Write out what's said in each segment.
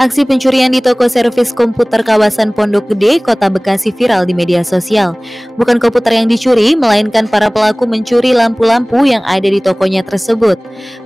Aksi pencurian di toko servis komputer kawasan Pondok Gede, Kota Bekasi viral di media sosial. Bukan komputer yang dicuri, melainkan para pelaku mencuri lampu-lampu yang ada di tokonya tersebut.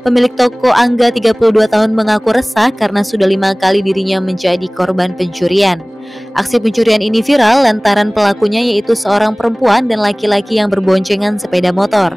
Pemilik toko Angga 32 tahun mengaku resah karena sudah lima kali dirinya menjadi korban pencurian. Aksi pencurian ini viral lantaran pelakunya yaitu seorang perempuan dan laki-laki yang berboncengan sepeda motor.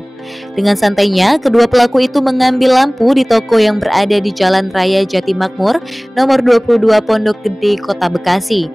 Dengan santainya, kedua pelaku itu mengambil lampu di toko yang berada di Jalan Raya Jati Makmur, nomor 22 Pondok Gede, Kota Bekasi.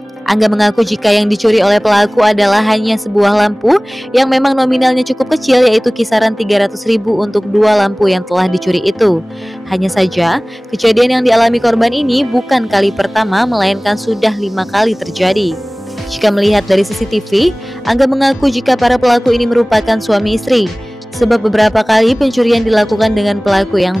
Angga mengaku jika yang dicuri oleh pelaku adalah hanya sebuah lampu yang memang nominalnya cukup kecil yaitu kisaran 300 ribu untuk dua lampu yang telah dicuri itu. Hanya saja, kejadian yang dialami korban ini bukan kali pertama melainkan sudah lima kali terjadi. Jika melihat dari CCTV, Angga mengaku jika para pelaku ini merupakan suami istri sebab beberapa kali pencurian dilakukan dengan pelaku yang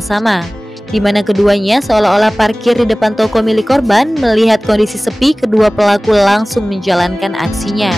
sama, di mana keduanya seolah-olah parkir di depan toko milik korban. Melihat kondisi sepi, kedua pelaku langsung menjalankan aksinya.